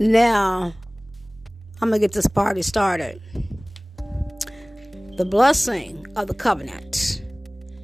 Now, I'm going to get this party started. The blessing of the covenant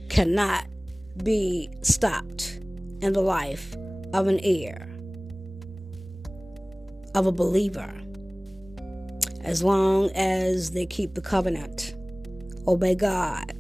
cannot be stopped in the life of an heir, of a believer, as long as they keep the covenant, obey God,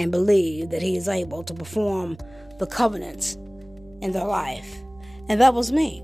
and believe that He is able to perform the covenants in their life. And that was me.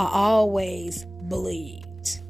I always believed.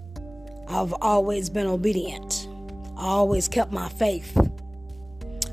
I've always been obedient. I always kept my faith.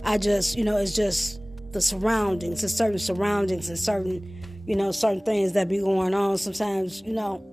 I just, you know, it's just the surroundings, the certain surroundings and certain, you know, certain things that be going on. Sometimes, you know,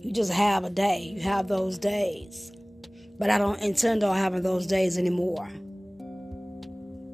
you just have a day. You have those days. But I don't intend on having those days anymore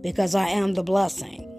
because I am the blessing.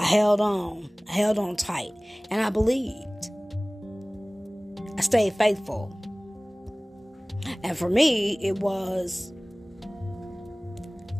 I held on, I held on tight, and I believed. I stayed faithful. And for me, it was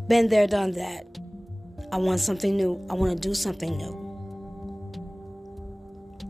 been there, done that. I want something new. I want to do something new.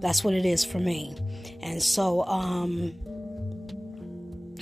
That's what it is for me. And so, um,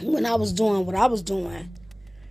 when I was doing what I was doing,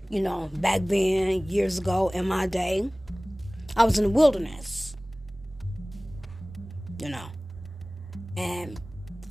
you know, back then, years ago in my day, I was in the wilderness you know. And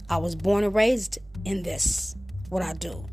I was born and raised in this, what I do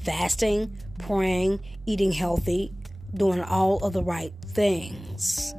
fasting, praying, eating healthy, doing all of the right things.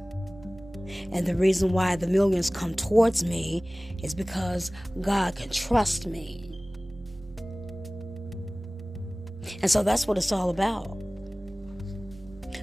And the reason why the millions come towards me is because God can trust me. And so that's what it's all about.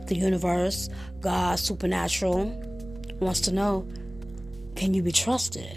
The universe, God, supernatural, wants to know can you be trusted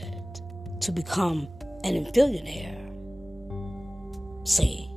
to become an infillionaire? See,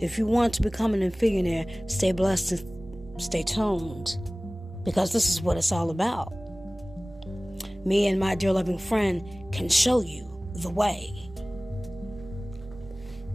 if you want to become an infillionaire, stay blessed and stay tuned because this is what it's all about. Me and my dear loving friend can show you the way.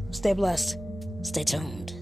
Stay blessed, stay tuned.